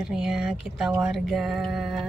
akhirnya kita warga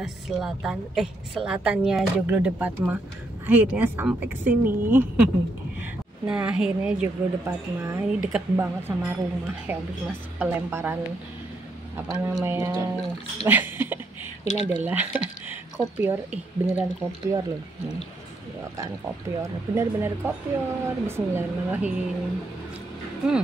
selatan eh selatannya Joglo Depatma akhirnya sampai ke sini nah akhirnya Joglo Depatma ini deket banget sama rumah ya mas pelemparan apa namanya ini adalah kopior eh beneran kopior loh nih ya kan kopior bener-bener kopior Bismillahirrahmanirrahim hmm.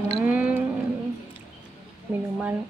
Hmm. Minuman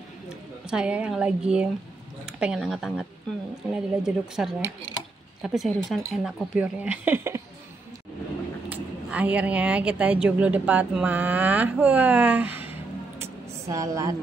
saya yang lagi pengen anget-anget. Hmm. ini adalah jeruk serai tapi seriusan enak kopiornya. Akhirnya kita joglo depat mah. Wah salad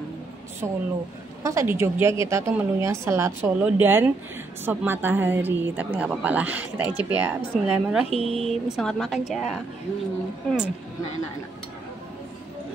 solo. Masa di Jogja kita tuh menunya salad solo dan sop matahari. Tapi nggak apa-apa lah. Kita icip ya. Bismillahirrahmanirrahim. Selamat makan cak. Hmm. hmm.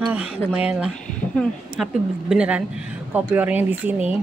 Ah lumayan lah. Hmm. tapi beneran kopiornya di sini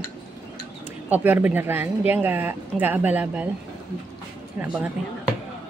kopior beneran dia nggak nggak abal-abal. Enak banget nih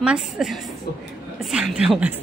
mas santai mas.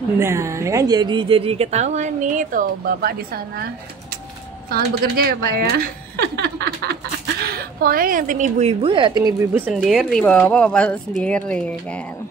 Nah kan jadi jadi ketahuan nih tuh bapak di sana. Sangat bekerja ya pak ya. Pokoknya yang tim ibu-ibu ya tim ibu-ibu sendiri bapak bapak sendiri kan.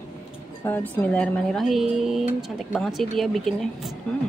Bismillahirrahmanirrahim. Cantik banget sih dia bikinnya. Hmm.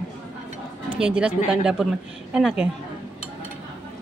Yang jelas bukan dapur men- enak ya?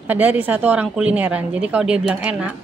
Pada hari satu orang kulineran jadi kalau dia bilang enak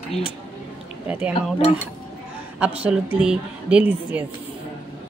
berarti emang udah absolutely delicious.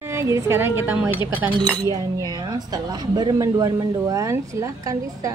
Nah, jadi sekarang kita mau icip ketan duriannya setelah bermenduan-menduan silahkan bisa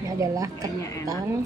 ini adalah ketan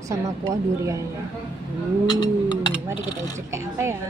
sama kuah duriannya. Uh, mari kita icip kayak apa ya?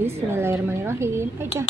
Bismillahirrahmanirrahim. Aja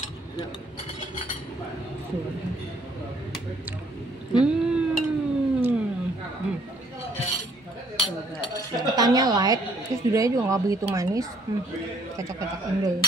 hmm. hmm. ketannya light terus duriannya juga nggak begitu manis hmm. kecok-kecok endul